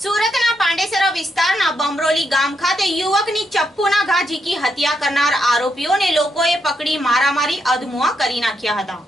સુરતના પાંડેસરા વિસ્તારના બમરોલી ગામ ખાતે યુવકની ચપ્પુના ઘા ઝીકી હત્યા કરનાર આરોપીઓને લોકોએ પકડી મારામારી અધમુઆ કરી નાખ્યા હતા.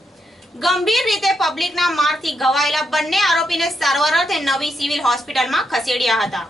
ગંભીર રીતે પબ્લિકના મારથી ઘવાયેલા બંને આરોપીને સારવાર અર્થે નવી સિવિલ હોસ્પિટલમાં ખસેડ્યા હતા.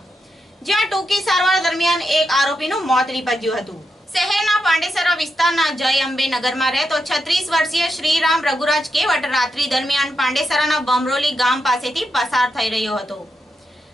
જ્યાં ટૂંકી સારવાર દરમિયાન એક આરોપીનું મોત નીપજ્યું હતું. શહેરના પાંડેસરા વિસ્તારના જય અંબે નગરમાં રહેતો છત્રીસ વર્ષીય શ્રીરામ રઘુરાજ કેવટ રાત્રિ દરમિયાન પાંડેસરાના બમરોલી ગામ પાસેથી પસાર થઈ રહ્યો હતો.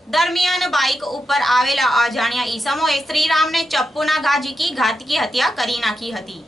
દરમિયાન બાઇક ઉપર આવેલા અજાણ્યા ઈસમોએ શ્રીરામને ચપ્પુના ઘા ઝીકી ઘાતકી હત્યા કરી નાખી હતી.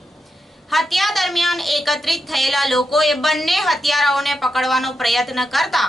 હત્યા દરમિયાન એકત્રિત થયેલા લોકોએ બંને હત્યારાઓને પકડવાનો પ્રયત્ન કરતા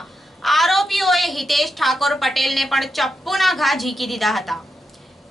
આરોપીઓએ હિતેશ ઠાકોર પટેલને પણ ચપ્પુના ઘા ઝીકી દીધા હતા.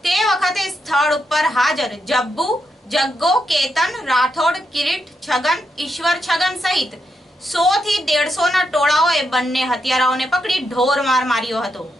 તે વખતે સ્થળ ઉપર હાજર જબ્બુ, જગ્ગો, કેતન, રાઠોડ, કિરીટ, છગન, ઈશ્વર છગન સહિત સો થી દેડસો ના ટોળાઓએ બંને હત્યારાઓને પકડી ઢોર માર માર્યો હતો.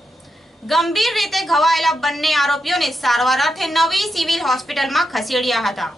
ગંભીર રીતે ઘવાયેલા બંને આરોપીઓને સારવાર અર્થે નવી સિવિલ હોસ્પિટલમાં ખસેડ્યા હતા.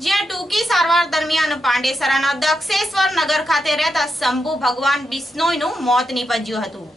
જ્યાં ટૂંકી સારવાર દરમિયાન પાંડેસરાના દક્ષેશ્વર નગર ખાતે રહેતા શંભુ ભગવાન બિસ્નોઈનું મોત નીપજ્યું હતું.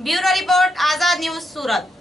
Bureau report, Azad news Surat.